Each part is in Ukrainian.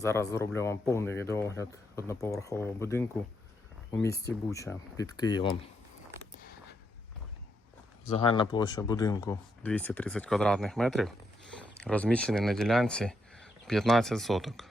Зараз зроблю вам повний відеоогляд одноповерхового будинку у місті Буча під Києвом. Загальна площа будинку 230 квадратних метрів, розміщений на ділянці 15 соток.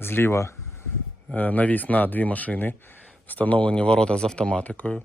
Зліва е, навіс на дві машини, встановлені ворота з автоматикою.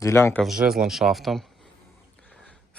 Ділянка вже з ландшафтом.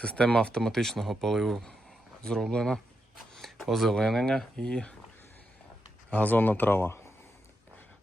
Система автоматичного поливу зроблена, озеленення і газонна трава.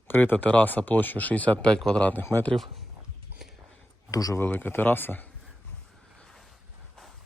Крита тераса площею 65 квадратних метрів. Дуже велика тераса.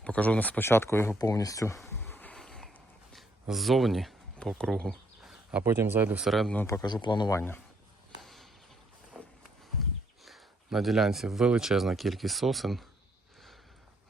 Покажу спочатку його повністю ззовні по кругу, а потім зайду всередину і покажу планування. На ділянці величезна кількість сосен.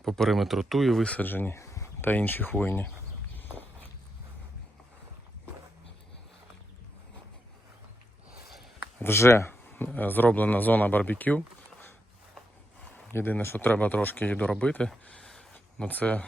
По периметру туї висаджені та інші хвойні. Вже е, зроблена зона барбекю. Єдине, що треба трошки її доробити, ну це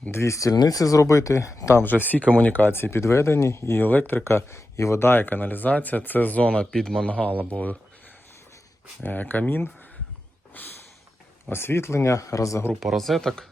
дві стільниці зробити. Там вже всі комунікації підведені, і електрика, і вода, і каналізація. Це зона під мангал або е, камін освітлення, роз- група розеток.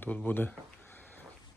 Тут буде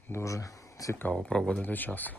дуже цікаво проводити час.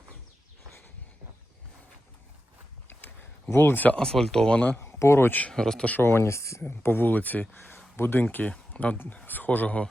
Вулиця асфальтована. Поруч розташовані по вулиці будинки схожого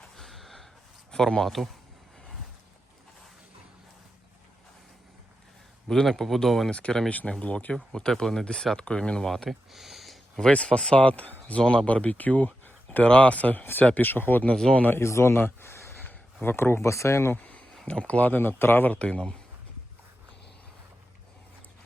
формату. Будинок побудований з керамічних блоків, утеплений десяткою мінвати. Весь фасад, зона барбекю, тераса, вся пішохідна зона і зона вокруг басейну обкладена травертином.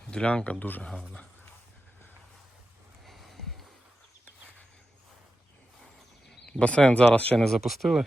Ділянка дуже гарна. Басейн зараз ще не запустили.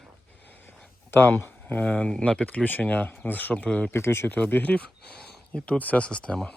Там е, на підключення, щоб підключити обігрів, і тут вся система.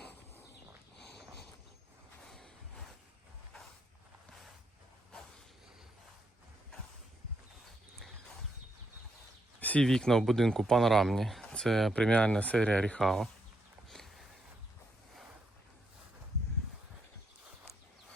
Всі вікна в будинку панорамні. Це преміальна серія Ріхао.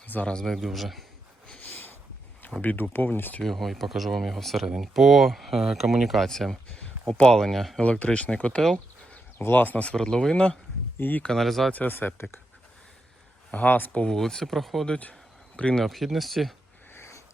Зараз вийду вже. Обійду повністю його і покажу вам його всередині. По е, комунікаціям опалення електричний котел, власна свердловина і каналізація септик. Газ по вулиці проходить. При необхідності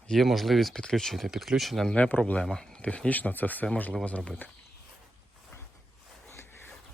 є можливість підключити. Підключення не проблема. Технічно це все можливо зробити.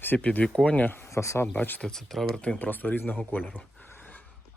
Всі підвіконня, фасад, бачите, це травертин просто різного кольору.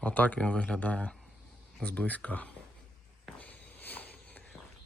Отак він виглядає зблизька.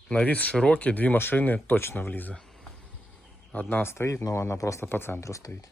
Навіс широкий, дві машини точно влізе. Одна стоїть, але вона просто по центру стоїть.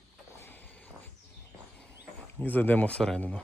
І зайдемо всередину.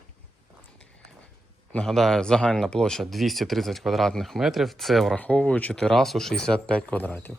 Нагадаю, загальна площа 230 квадратних метрів. Це враховуючи терасу 65 квадратів.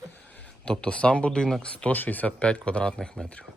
Тобто сам будинок 165 квадратних метрів.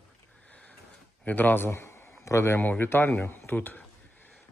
Відразу пройдемо у вітальню. Тут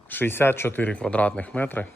64 квадратних метри.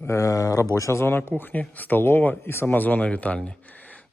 Е, робоча зона кухні, столова і сама зона вітальні.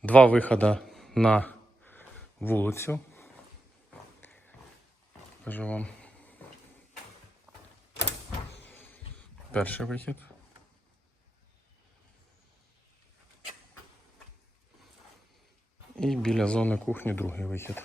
Два виходи на вулицю. Покажу вам. Перший вихід. І біля зони кухні другий вихід.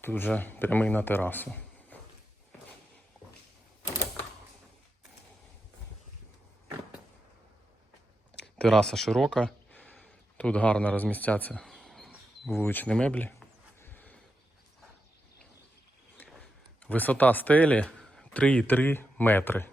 Тут вже прямий на терасу. Тераса широка. Тут гарно розмістяться вуличні меблі. Висота стелі 3,3 метри.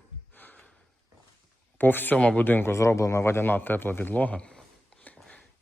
По всьому будинку зроблена водяна тепла підлога.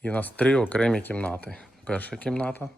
І у нас три окремі кімнати. Перша кімната.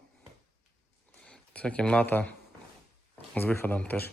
Ця кімната з виходом теж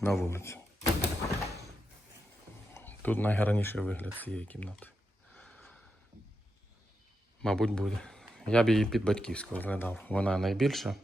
на вулицю. Тут найгарніший вигляд цієї кімнати. Мабуть, буде. Я б її під батьківську розглядав. Вона найбільша.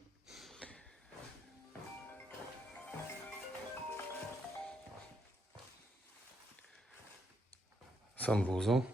Санвузол.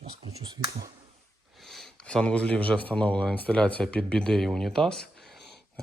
Зараз включу світло. В санвузлі вже встановлена інсталяція під біде і унітаз.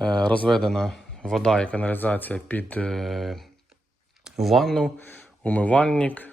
Е, Розведена вода і каналізація під е, ванну, умивальник.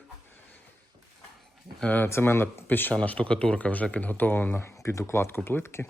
Е, Цементна піщана штукатурка вже підготовлена під укладку плитки.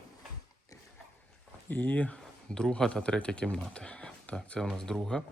І друга та третя кімнати. Так, це у нас друга.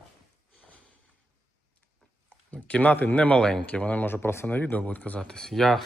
Кімнати не маленькі, вони може просто на відео будуть казатись. Я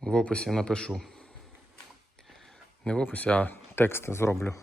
в описі напишу. Не в описі, а текст зроблю.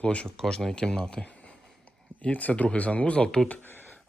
Площу кожної кімнати. І це другий санвузол. Тут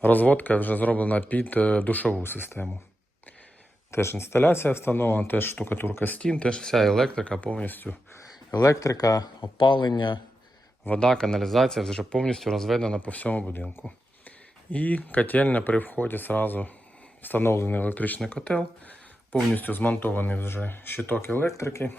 розводка вже зроблена під е, душову систему. Теж інсталяція встановлена, теж штукатурка стін, теж вся електрика повністю. Електрика, опалення, вода, каналізація вже повністю розведена по всьому будинку. І котельня при вході зразу встановлений електричний котел, повністю змонтований вже щиток електрики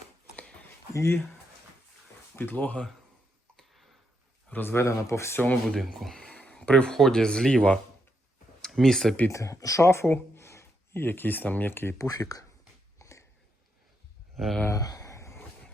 і підлога розведена по всьому будинку. При вході зліва місце під шафу і якийсь там м'який пуфік. Е,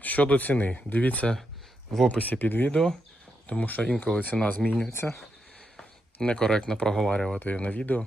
щодо ціни, дивіться в описі під відео, тому що інколи ціна змінюється. Некоректно проговорювати на відео.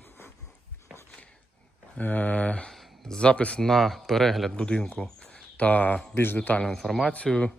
Е, запис на перегляд будинку та більш детальну інформацію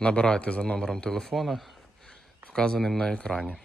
набирайте за номером телефона, вказаним на екрані.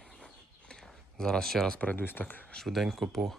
Зараз ще раз пройдусь так швиденько по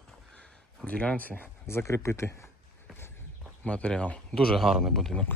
ділянці, закріпити матеріал. Дуже гарний будинок.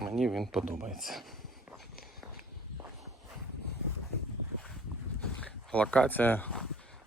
Мені він подобається. Локація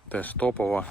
теж топова.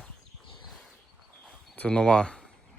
Це нова.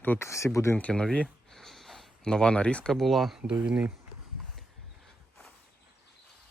Тут всі будинки нові. Нова нарізка була до війни.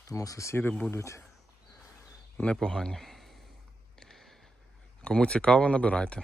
Тому сусіди будуть непогані. Кому цікаво, набирайте.